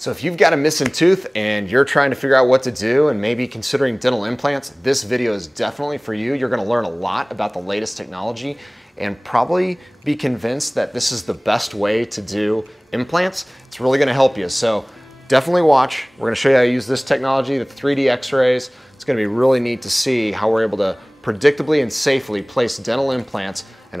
So if you've got a missing tooth and you're trying to figure out what to do and maybe considering dental implants, this video is definitely for you. You're gonna learn a lot about the latest technology and probably be convinced that this is the best way to do implants. It's really gonna help you. So definitely watch. We're gonna show you how to use this technology, the 3D x-rays. It's gonna be really neat to see how we're able to predictably and safely place dental implants in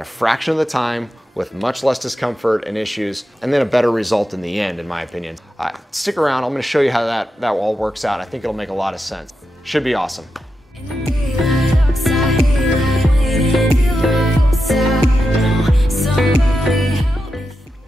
a fraction of the time with much less discomfort and issues, and then a better result in the end, in my opinion. Uh, stick around, I'm gonna show you how that, that all works out. I think it'll make a lot of sense. Should be awesome.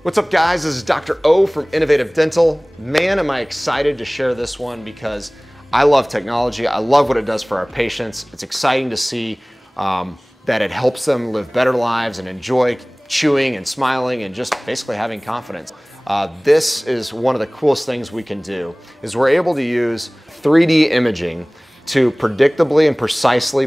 What's up guys, this is Dr. O from Innovative Dental. Man, am I excited to share this one because I love technology. I love what it does for our patients. It's exciting to see um, that it helps them live better lives and enjoy chewing and smiling and just basically having confidence. Uh, this is one of the coolest things we can do is we're able to use 3D imaging to predictably and precisely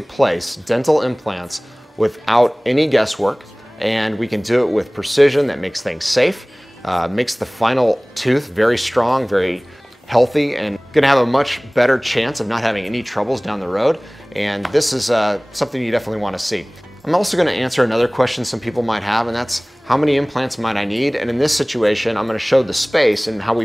place dental implants without any guesswork and we can do it with precision that makes things safe, uh, makes the final tooth very strong, very healthy and gonna have a much better chance of not having any troubles down the road. And this is uh, something you definitely wanna see. I'm also gonna answer another question some people might have, and that's how many implants might I need? And in this situation, I'm gonna show the space and how we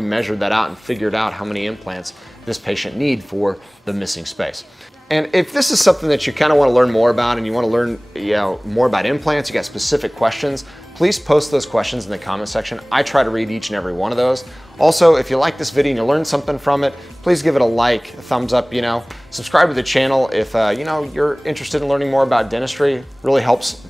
measured that out and figured out how many implants this patient need for the missing space. And if this is something that you kind of want to learn more about and you want to learn you know, more about implants, you got specific questions, please post those questions in the comment section. I try to read each and every one of those. Also, if you like this video and you learned something from it, please give it a like, a thumbs up, you know. Subscribe to the channel if, uh, you know, you're interested in learning more about dentistry. Really helps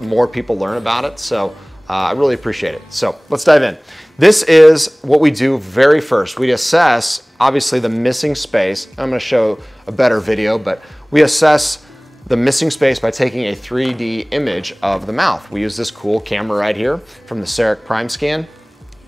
more people learn about it. So uh, I really appreciate it. So let's dive in. This is what we do very first. We assess, obviously, the missing space. I'm gonna show a better video, but we assess the missing space by taking a 3D image of the mouth. We use this cool camera right here from the CEREC Prime Scan.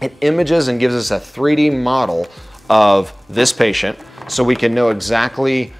It images and gives us a 3D model of this patient so we can know exactly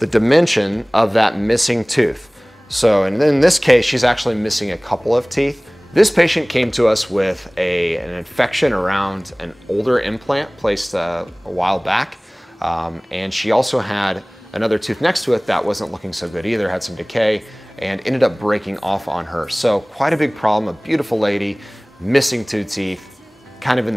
the dimension of that missing tooth. So and in this case, she's actually missing a couple of teeth. This patient came to us with a, an infection around an older implant placed uh, a while back. Um, and she also had another tooth next to it that wasn't looking so good either, had some decay and ended up breaking off on her. So quite a big problem, a beautiful lady, missing two teeth, kind of in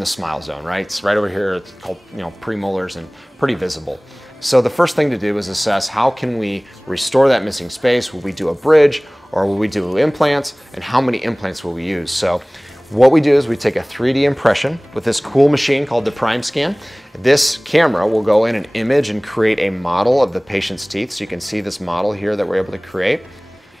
the smile zone, right? It's right over here, it's called you know, premolars and pretty visible. So the first thing to do is assess how can we restore that missing space? Will we do a bridge or will we do implants? And how many implants will we use? So what we do is we take a 3D impression with this cool machine called the Prime Scan. This camera will go in and image and create a model of the patient's teeth. So you can see this model here that we're able to create.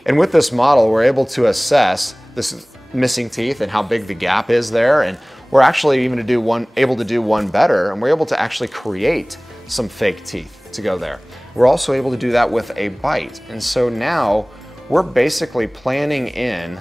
And with this model, we're able to assess this missing teeth and how big the gap is there. And we're actually even to do one, able to do one better, and we're able to actually create some fake teeth to go there. We're also able to do that with a bite. And so now we're basically planning in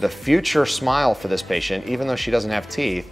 the future smile for this patient, even though she doesn't have teeth,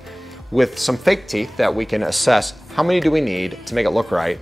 with some fake teeth that we can assess how many do we need to make it look right,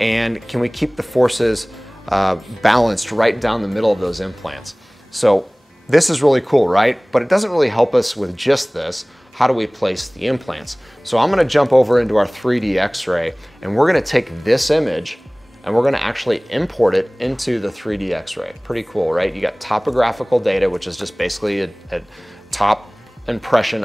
and can we keep the forces uh, balanced right down the middle of those implants. So this is really cool, right? But it doesn't really help us with just this how do we place the implants? So I'm gonna jump over into our 3D x-ray and we're gonna take this image and we're gonna actually import it into the 3D x-ray. Pretty cool, right? You got topographical data, which is just basically a, a top impression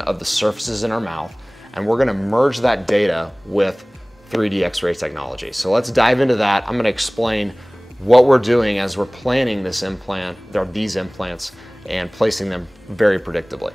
of the surfaces in our mouth. And we're gonna merge that data with 3D x-ray technology. So let's dive into that. I'm gonna explain what we're doing as we're planning this implant, these implants, and placing them very predictably.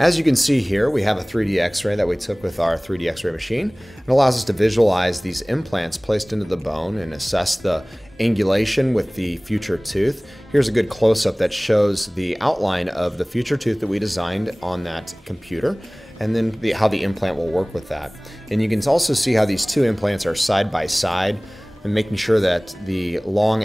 As you can see here, we have a 3D x-ray that we took with our 3D x-ray machine. It allows us to visualize these implants placed into the bone and assess the angulation with the future tooth. Here's a good close-up that shows the outline of the future tooth that we designed on that computer and then the, how the implant will work with that. And you can also see how these two implants are side by side and making sure that the long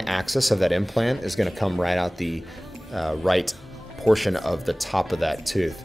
axis of that implant is going to come right out the uh, right portion of the top of that tooth.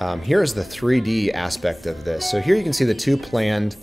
Um, here is the 3D aspect of this. So here you can see the two planned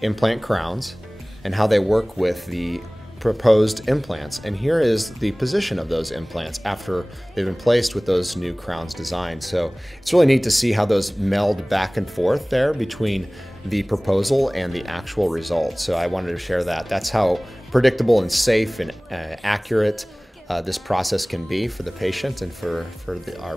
implant crowns and how they work with the proposed implants. And here is the position of those implants after they've been placed with those new crowns designed. So it's really neat to see how those meld back and forth there between the proposal and the actual result. So I wanted to share that. That's how predictable and safe and uh, accurate uh, this process can be for the patient and for, for the, our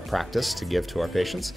practice to give to our patients.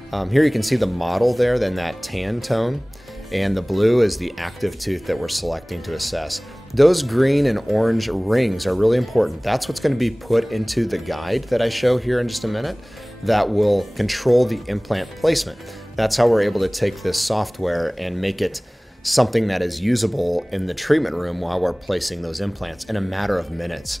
Um, here you can see the model there, then that tan tone, and the blue is the active tooth that we're selecting to assess. Those green and orange rings are really important. That's what's going to be put into the guide that I show here in just a minute that will control the implant placement. That's how we're able to take this software and make it something that is usable in the treatment room while we're placing those implants in a matter of minutes,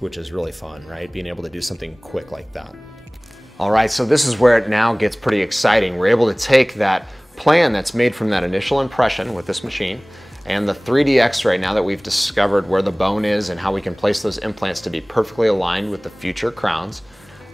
which is really fun, right? Being able to do something quick like that. All right, so this is where it now gets pretty exciting. We're able to take that plan that's made from that initial impression with this machine and the 3D x-ray now that we've discovered where the bone is and how we can place those implants to be perfectly aligned with the future crowns,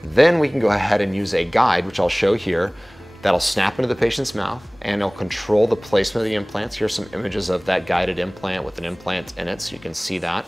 then we can go ahead and use a guide, which I'll show here, that'll snap into the patient's mouth and it'll control the placement of the implants. Here's some images of that guided implant with an implant in it so you can see that.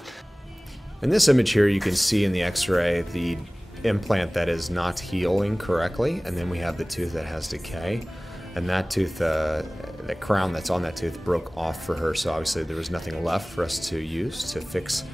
In this image here, you can see in the x-ray the implant that is not healing correctly, and then we have the tooth that has decay. And that tooth, uh, that crown that's on that tooth broke off for her, so obviously there was nothing left for us to use to fix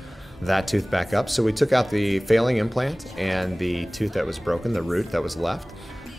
that tooth back up. So we took out the failing implant and the tooth that was broken, the root that was left,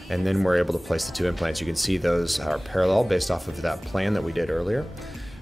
and then we're able to place the two implants. You can see those are parallel based off of that plan that we did earlier.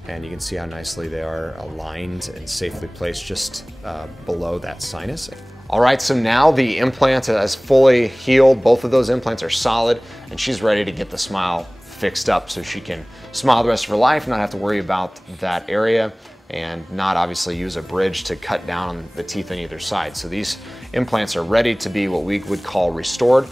And you can see how nicely they are aligned and safely placed just uh, below that sinus. All right, so now the implant is fully healed. Both of those implants are solid and she's ready to get the smile fixed up so she can smile the rest of her life, not have to worry about that area and not obviously use a bridge to cut down the teeth on either side. So these implants are ready to be what we would call restored,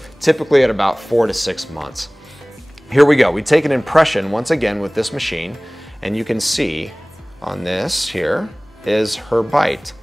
typically at about four to six months. Here we go. We take an impression once again with this machine and you can see on this here is her bite.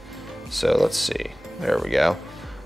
So let's see, there we go.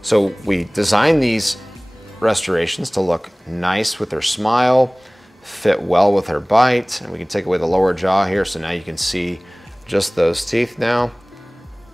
So we design these restorations to look nice with her smile, fit well with her bite, and we can take away the lower jaw here so now you can see just those teeth now.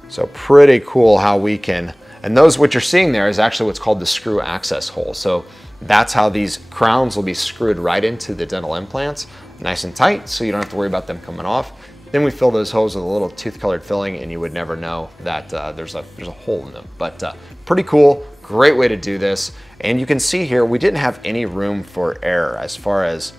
So pretty cool how we can, and those what you're seeing there is actually what's called the screw access hole. So that's how these crowns will be screwed right into the dental implants, nice and tight, so you don't have to worry about them coming off. Then we fill those holes with a little tooth colored filling and you would never know that uh, there's, a, there's a hole in them. But uh, pretty cool, great way to do this. And you can see here, we didn't have any room for error as far as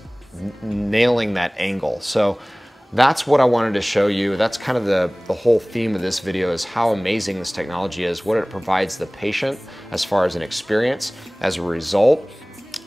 nailing that angle. So that's what I wanted to show you. That's kind of the, the whole theme of this video is how amazing this technology is, what it provides the patient as far as an experience. As a result,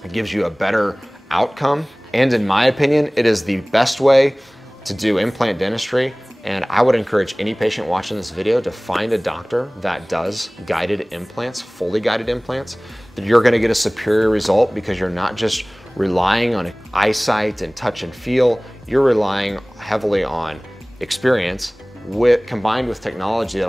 it gives you a better outcome. And in my opinion, it is the best way to do implant dentistry. And I would encourage any patient watching this video to find a doctor that does guided implants, fully guided implants, that you're gonna get a superior result because you're not just relying on eyesight and touch and feel, you're relying heavily on experience with, combined with technology that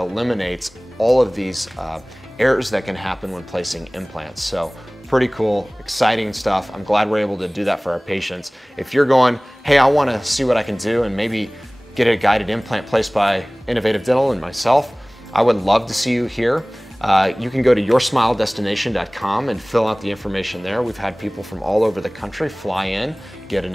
eliminates all of these uh, errors that can happen when placing implants. So pretty cool, exciting stuff. I'm glad we're able to do that for our patients. If you're going, hey, I wanna see what I can do and maybe get a guided implant placed by Innovative Dental and myself, I would love to see you here. Uh, you can go to yoursmiledestination.com and fill out the information there. We've had people from all over the country fly in, get an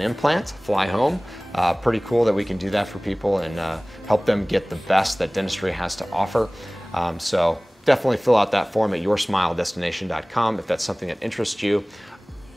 implant, fly home. Uh, pretty cool that we can do that for people and uh, help them get the best that dentistry has to offer. Um, so definitely fill out that form at yoursmiledestination.com if that's something that interests you.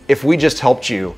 If we just helped you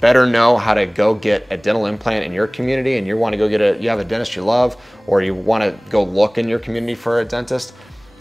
better know how to go get a dental implant in your community and you want to go get a, you have a dentist you love, or you want to go look in your community for a dentist,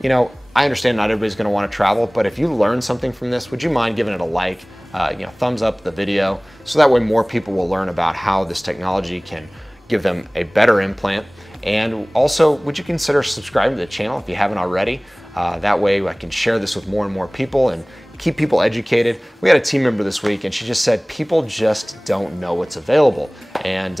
you know, I understand not everybody's gonna wanna travel, but if you learn something from this, would you mind giving it a like, uh, you know, thumbs up the video, so that way more people will learn about how this technology can give them a better implant. And also, would you consider subscribing to the channel if you haven't already? Uh, that way I can share this with more and more people and keep people educated. We had a team member this week and she just said, people just don't know what's available. And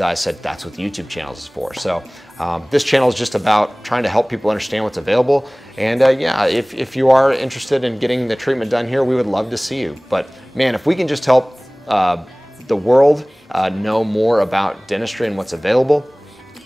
I said, that's what the YouTube channel is for. So um, this channel is just about trying to help people understand what's available. And uh, yeah, if, if you are interested in getting the treatment done here, we would love to see you. But man, if we can just help uh, the world uh, know more about dentistry and what's available,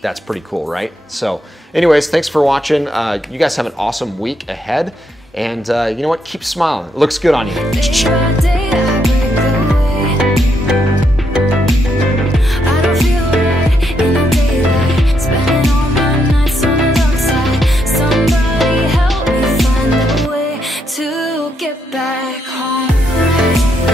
that's pretty cool, right? So anyways, thanks for watching. Uh, you guys have an awesome week ahead. And uh, you know what? Keep smiling. It looks good on you.